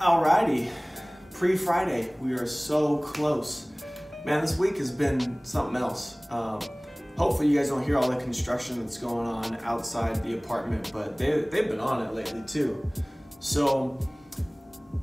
Alrighty, pre-Friday, we are so close. Man, this week has been something else. Um, hopefully you guys don't hear all the construction that's going on outside the apartment, but they, they've been on it lately too. So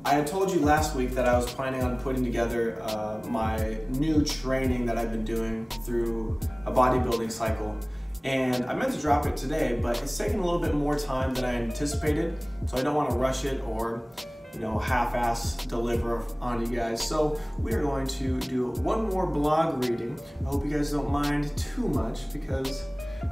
I had told you last week that I was planning on putting together uh, my new training that I've been doing through a bodybuilding cycle. And I meant to drop it today, but it's taking a little bit more time than I anticipated. So I don't want to rush it or you know, half-ass deliver on you guys. So we are going to do one more blog reading. I hope you guys don't mind too much because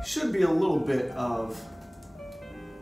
should be a little bit of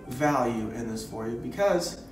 value in this for you because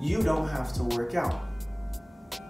you don't have to work out.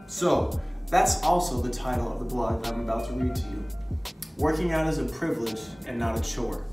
So that's also the title of the blog that I'm about to read to you. Working out is a privilege and not a chore.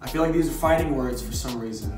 I feel like these are fighting words for some reason.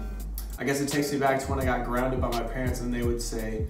I guess it takes me back to when I got grounded by my parents and they would say,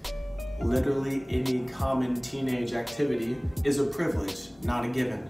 literally any common teenage activity is a privilege, not a given.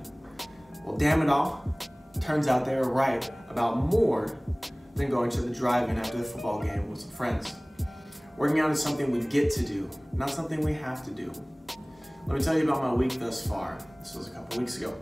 Well, damn it all. Turns out they were right about more than going to the drive-in after the football game with some friends. Working out is something we get to do, not something we have to do. Let me tell you about my week thus far. This was a couple weeks ago.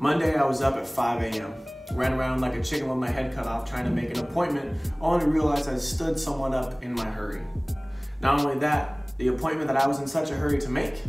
Monday, I was up at 5 a.m. Ran around like a chicken with my head cut off trying to make an appointment, only to realize I stood someone up in my hurry. Not only that, the appointment that I was in such a hurry to make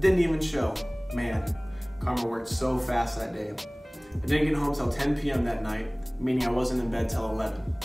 didn't even show. Man, karma worked so fast that day. I didn't get home till 10 p.m. that night, meaning I wasn't in bed till 11.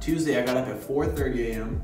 Tuesday, I got up at 4.30 a.m.,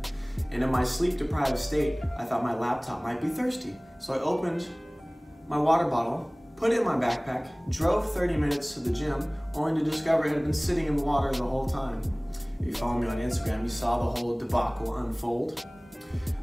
and in my sleep-deprived state, I thought my laptop might be thirsty. So I opened my water bottle put it in my backpack, drove 30 minutes to the gym, only to discover it had been sitting in the water the whole time. If you follow me on Instagram, you saw the whole debacle unfold.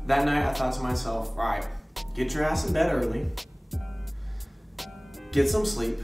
That night, I thought to myself, all right, get your ass in bed early, get some sleep.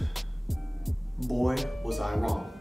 Boy, was I wrong.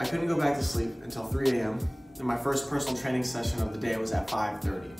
I couldn't go back to sleep until 3 a.m., and my first personal training session of the day was at 5.30.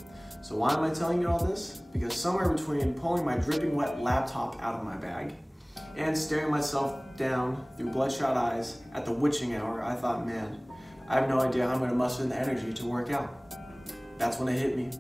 So why am I telling you all this? Because somewhere between pulling my dripping wet laptop out of my bag and staring myself down through bloodshot eyes at the witching hour, I thought, man, I have no idea how I'm gonna muster the energy to work out. That's when it hit me.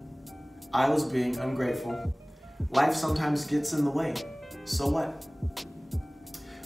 I was being ungrateful. Life sometimes gets in the way. So what?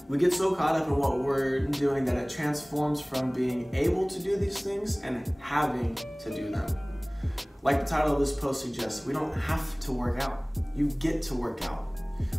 We get so caught up in what we're doing that it transforms from being able to do these things and having to do them. Like the title of this post suggests, we don't have to work out. You get to work out.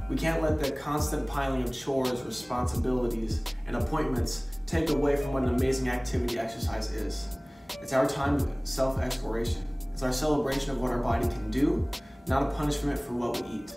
We can't let the constant piling of chores, responsibilities, and appointments take away from what an amazing activity exercise is. It's our time of self-exploration. It's our celebration of what our body can do, not a punishment for what we eat.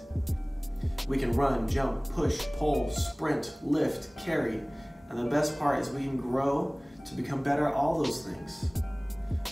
We can run, jump, push, pull, sprint, lift, carry, and the best part is we can grow to become better at all those things.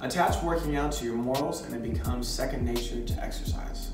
Attach working out to your morals and it becomes second nature to exercise.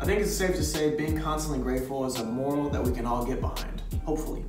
I think it's safe to say being constantly grateful is a moral that we can all get behind, hopefully.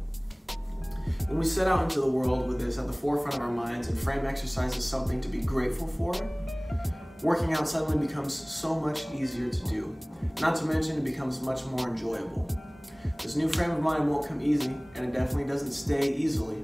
When we set out into the world with this at the forefront of our minds and frame exercise as something to be grateful for, working out suddenly becomes so much easier to do. Not to mention it becomes much more enjoyable. This new frame of mind won't come easy, and it definitely doesn't stay easily.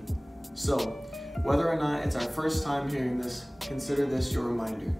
So, whether or not it's our first time hearing this, consider this your reminder.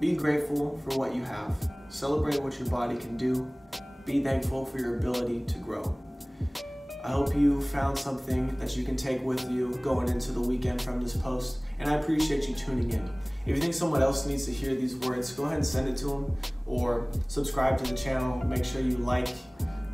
Be grateful for what you have. Celebrate what your body can do. Be thankful for your ability to grow. I hope you found something that you can take with you going into the weekend from this post, and I appreciate you tuning in. If you think someone else needs to hear these words, go ahead and send it to them or subscribe to the channel. Make sure you like,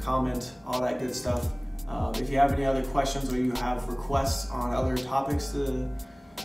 comment, all that good stuff. Um, if you have any other questions or you have requests on other topics to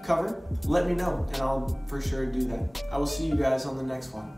cover, let me know and I'll for sure do that. I will see you guys on the next one.